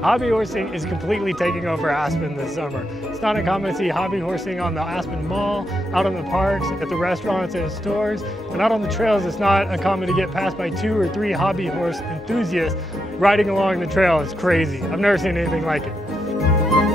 Hobby horsing is completely taking over Aspen this summer. It's not uncommon to see hobby horsing on the Aspen Mall, out in the parks, at the restaurants and stores, and out on the trails it's not uncommon to get passed by two or three hobby horse enthusiasts riding along the trail. It's crazy. I've never seen anything like it.